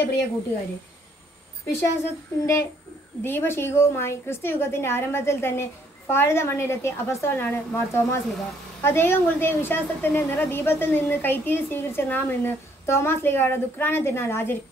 എന്റെ പ്രിയ കൂട്ടുകാർ വിശ്വാസത്തിന്റെ ദീപശീകവുമായി ക്രിസ്തുയുഗത്തിന്റെ ആരംഭത്തിൽ തന്നെ ഭാരത മണ്ണിലെത്തിയ അപസ്തവനാണ് മാർ തോമാസ് ലിഗ അദ്ദേഹം കൊളുത്തിയ വിശ്വാസത്തിന്റെ നിറദീപത്തിൽ നിന്ന് കൈത്തീരി സ്വീകരിച്ച നാം ഇന്ന് തോമാസ് ലിഗയുടെ ദുഃഖാന തിരുനാൾ ആചരി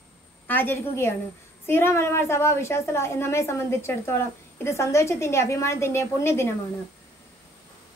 ആചരിക്കുകയാണ്. സീറോ മലബാർ സഭ വിശ്വാസ നമ്മെ സംബന്ധിച്ചിടത്തോളം ഇത് സന്തോഷത്തിന്റെ അഭിമാനത്തിന്റെ പുണ്യദിനമാണ്.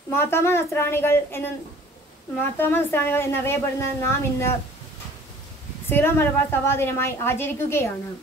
മാർത്തോമ നസ്രാണികൾ എന്ന മാർത്തോമ നസ്രാണികൾ എന്നറിയപ്പെടുന്ന നാം ഇന്ന് സീറോ മലബാർ സഭാ ദിനമായി ആചരിക്കുകയാണ്.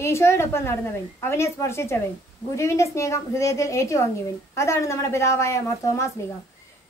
ഈശോയോടൊപ്പം നടന്നവൻ അവനെ സ്പർശിച്ചവൻ ഗുരുവിന്റെ സ്നേഹം ഹൃദയത്തിൽ ഏറ്റുവാങ്ങിയവൻ. അതാണ് നമ്മുടെ പിതാവായ മാർ തോമാസ് ലീഗ.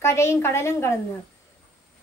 കരയും കടലും കടന്ന്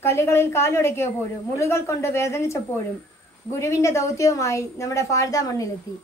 കല്ലുകളിൽ കാലുടക്കിയപ്പോഴും മുളുകൾ കൊണ്ട് വേദനിച്ചപ്പോഴും ഗുരുവിന്റെ ദൗത്യവുമായി നമ്മുടെ ഭാരത മണ്ണിലെത്തി.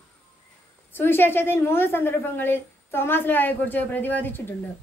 സുവിശേഷത്തിൽ മൂന്ന് സന്ദർഭങ്ങളിൽ തോമാസ് ലീഗയെ കുറിച്ച് പ്രതിപാദിച്ചിട്ടുണ്ട്.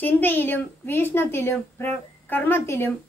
ചിന്തയിലും വീക്ഷണത്തിലും പ്ര- കർമ്മത്തിലും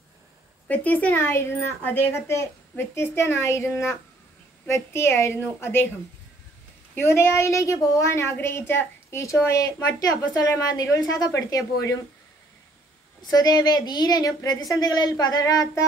വ്യത്യസ്തനായിരുന്ന അദ്ദേഹത്തെ വ്യത്യസ്തനായിരുന്ന വ്യക്തിയായിരുന്നു അദ്ദേഹം. യൂതയായിലേക്ക് പോകാൻ ആഗ്രഹിച്ച ഈശോയെ മറ്റു അപസ്വലന്മാർ നിരുത്സാഹപ്പെടുത്തിയപ്പോഴും സ്വദേവെ ധീരനും പ്രതിസന്ധികളിൽ പതരാത്ത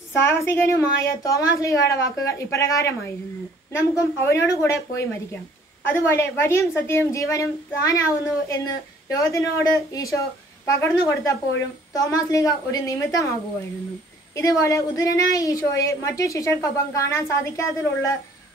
സാഹസികനുമായ തോമാസ് ലീഗയുടെ വാക്കുകൾ ഇപ്രകാരമായിരുന്നു. നമുക്കും അവനോടുകൂടെ പോയി മരിക്കാം. അതുപോലെ വരിയും സത്യവും ജീവനും താനാവുന്നു എന്ന് ലോകത്തിനോട് ഈശോ പകർന്നു കൊടുത്തപ്പോഴും തോമസ് ലീഗ ഒരു നിമിത്തമാകുമായിരുന്നു. ഇതുപോലെ ഉദരനായ ഈശോയെ മറ്റു ശിഷ്യർക്കൊപ്പം കാണാൻ സാധിക്കാത്തതിലുള്ള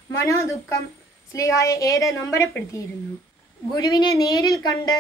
മനോദുഃഖം സ്ലിഹായെ ഏറെ നമ്പരപ്പെടുത്തിയിരുന്നു. ഗുരുവിനെ നേരിൽ കണ്ട്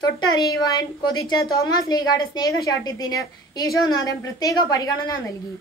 തൊട്ടറിയുവാൻ കൊതിച്ച തോമസ് ലീഗയുടെ സ്നേഹശാഠ്യത്തിന് ഈശോനാഥൻ പ്രത്യേക പരിഗണന നൽകി.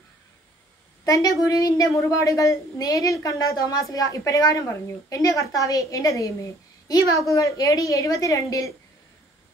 തന്റെ ഗുരുവിന്റെ മുറിപാടുകൾ നേരിൽ കണ്ട തോമസ് ലീഗ ഇപ്രകാരം പറഞ്ഞു എന്റെ കർത്താവെ എന്റെ ദൈവമേ ഈ വാക്കുകൾ എ ഡി എഴുപത്തിരണ്ടിൽ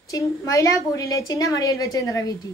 ചിൻ മൈലാപൂരിലെ ചിന്നമണിയിൽ വെച്ച് നിറവേറ്റി.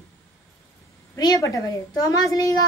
പ്രിയപ്പെട്ടവരെ തോമാസ് ലീഗ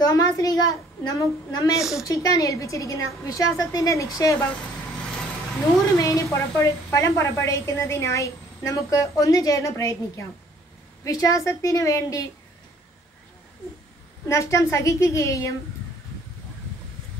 തോമാസ് ലീഗ നമു നമ്മെ സൂക്ഷിക്കാൻ ഏൽപ്പിച്ചിരിക്കുന്ന വിശ്വാസത്തിന്റെ നിക്ഷേപം നൂറ് മേനി പുറപ്പെടു ഫലം പുറപ്പെടുവിക്കുന്നതിനായി നമുക്ക് ഒന്നു ചേർന്ന് പ്രയത്നിക്കാം. വിശ്വാസത്തിന് വേണ്ടി നഷ്ടം സഹിക്കുകയും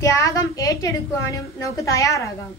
ത്യാഗം ഏറ്റെടുക്കുവാനും നമുക്ക് തയ്യാറാകാം.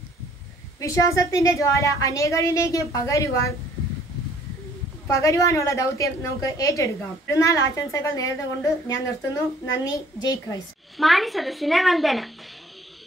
വിശ്വാസത്തിന്റെ ജ്വാല അനേകരിലേക്ക് പകരുവാൻ പകരുവാനുള്ള ദൗത്യം നമുക്ക് ഏറ്റെടുക്കാം. പെരുന്നാൾ ആശംസകൾ നേർന്നുകൊണ്ട് ഞാൻ നിർത്തുന്നു. നന്ദി. ജയ് ക്രൈസ്റ്റ്. മാന്യ സദസ്സിന് വന്ദനം.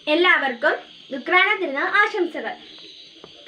എല്ലാവർക്കും ദുഃഖാന തിരുനാൾ ആശംസകൾ.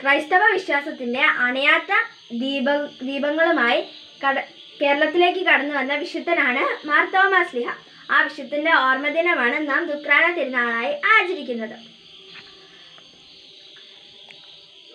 ക്രൈസ്തവ വിശ്വാസത്തിന്റെ അണയാത്ത ദീപ ദീപങ്ങളുമായി കട കേരളത്തിലേക്ക് കടന്നു വന്ന വിശുദ്ധനാണ് മാർത്തോമാസ്ലിഹ തോമാസ് ലിഹ. ആ വിശുദ്ധന്റെ ഓർമ്മദിനമാണ് നാം ദുഃഖാന തിരുനാളായി ആചരിക്കുന്നത്.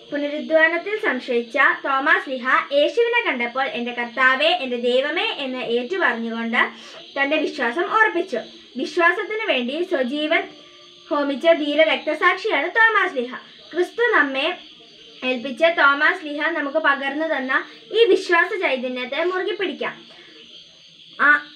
പുനരുദ്ധാനത്തിൽ സംശയിച്ച തോമസ് ലിഹ യേശുവിനെ കണ്ടപ്പോൾ എന്റെ കർത്താവേ എന്റെ ദൈവമേ എന്ന് ഏറ്റുപറഞ്ഞുകൊണ്ട് തന്റെ വിശ്വാസം ഉറപ്പിച്ചു. വിശ്വാസത്തിനു വേണ്ടി സ്വജീവൻ ഹോമിച്ച ധീര രക്തസാക്ഷിയാണ് തോമസ് ലിഹ. ക്രിസ്തു നമ്മെ ഏൽപ്പിച്ച തോമസ് ലിഹ നമുക്ക് പകർന്നു തന്ന ഈ വിശ്വാസ ചൈതന്യത്തെ മുറുകെ പിടിക്കാം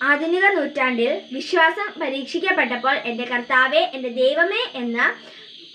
ആധുനിക നൂറ്റാണ്ടിൽ വിശ്വാസം പരീക്ഷിക്കപ്പെട്ടപ്പോൾ എന്റെ കർത്താവേ എന്റെ ദൈവമേ എന്ന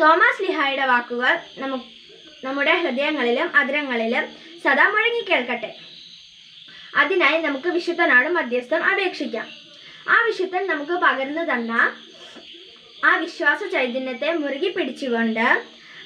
തോമസ് ലിഹായുടെ വാക്കുകൾ നമുക്ക് നമ്മുടെ ഹൃദയങ്ങളിലും അതിരങ്ങളിലും സദാ മുഴങ്ങി കേൾക്കട്ടെ. അതിനായി നമുക്ക് വിശുദ്ധനോട് മധ്യസ്ഥം അപേക്ഷിക്കാം. ആ വിശുദ്ധൻ നമുക്ക് പകർന്നു തന്ന ആ വിശ്വാസ ചൈതന്യത്തെ മുറുകി പിടിച്ചുകൊണ്ട്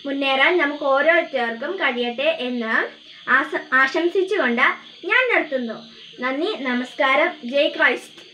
മുന്നേറാൻ നമുക്ക് ഓരോരുത്തർക്കും കഴിയട്ടെ എന്ന് ആസ- ആശംസിച്ചുകൊണ്ട് ഞാൻ നിർത്തുന്നു. നന്ദി നമസ്കാരം. ജയ് ക്രൈസ്റ്റ്.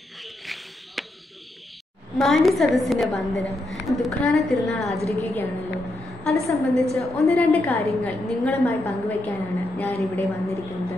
മാന്യ സദസ്സിന്റെ വന്ദനം ദുഃഖാന തിരുനാൾ ആചരിക്കുകയാണല്ലോ. അത് സംബന്ധിച്ച് ഒന്ന് രണ്ട് കാര്യങ്ങൾ നിങ്ങളുമായി പങ്കുവയ്ക്കാനാണ് ഞാൻ ഇവിടെ വന്നിരിക്കുന്നത്.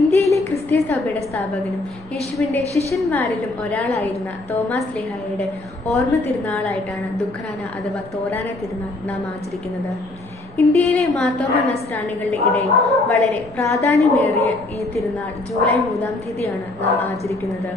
ഇന്ത്യയിലെ ക്രിസ്തീയ സഭയുടെ സ്ഥാപകനും യേശുവിന്റെ ശിഷ്യന്മാരിലും ഒരാളായിരുന്ന തോമസ് ലിഹായുടെ ഓർമ്മ തിരുനാളായിട്ടാണ് ദുഃഖാന അഥവാ തോരാന തിരുനാൾ നാം ആചരിക്കുന്നത്. ഇന്ത്യയിലെ മാർത്തോമ നസ്രാണികളുടെ ഇടയിൽ വളരെ പ്രാധാന്യമേറിയ ഈ തിരുനാൾ ജൂലൈ മൂന്നാം തീയതിയാണ് നാം ആചരിക്കുന്നത്.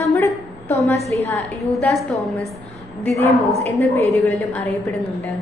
നമ്മുടെ തോമസ് ലിഹ യൂദാസ് തോമസ് ദിദേമോസ് എന്ന പേരുകളിലും അറിയപ്പെടുന്നുണ്ട്.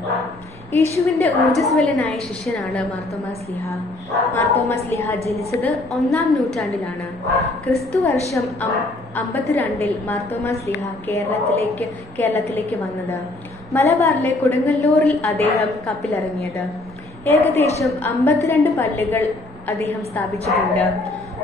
യേശുവിന്റെ ഊർജസ്വലനായ ശിഷ്യനാണ് മാർത്തോമാസ് ലിഹ മാർത്തോമാസ് ലിഹ ജനിച്ചത് ഒന്നാം നൂറ്റാണ്ടിലാണ്. ക്രിസ്തു വർഷം അമ്പത്തിരണ്ടിൽ മാർത്തോമാസ് ലിഹ കേരളത്തിലേക്ക് കേരളത്തിലേക്ക് വന്നത്. മലബാറിലെ കൊടുങ്ങല്ലൂരിൽ അദ്ദേഹം കപ്പിലിറങ്ങിയത്. ഏകദേശം അമ്പത്തിരണ്ട് പള്ളികൾ അദ്ദേഹം സ്ഥാപിച്ചിട്ടുണ്ട്.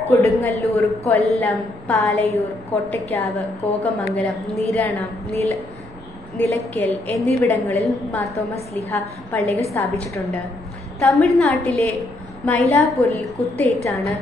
കൊടുങ്ങല്ലൂർ കൊല്ലം പാലയൂർ കോട്ടയ്ക്കാവ് കോകമംഗലം നിരണം നില നിലയ്ക്കൽ എന്നിവിടങ്ങളിൽ മാർത്തോമസ് ലിഹ പള്ളികൾ സ്ഥാപിച്ചിട്ടുണ്ട്. തമിഴ്നാട്ടിലെ മൈലാപ്പൂരിൽ കുത്തേറ്റാണ്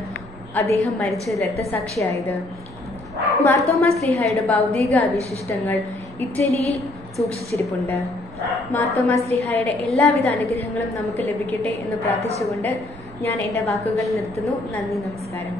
അദ്ദേഹം മരിച്ച രക്തസാക്ഷിയായത്. മാർത്തോമ ലിഹയുടെ ഭൗതിക അവശിഷ്ടങ്ങൾ ഇറ്റലിയിൽ സൂക്ഷിച്ചിരിപ്പുണ്ട്. മാർത്തോമ സ്ലിഹയുടെ എല്ലാവിധ അനുഗ്രഹങ്ങളും നമുക്ക് ലഭിക്കട്ടെ എന്ന് പ്രാർത്ഥിച്ചുകൊണ്ട് ഞാൻ എന്റെ വാക്കുകൾ നിർത്തുന്നു. നന്ദി നമസ്കാരം.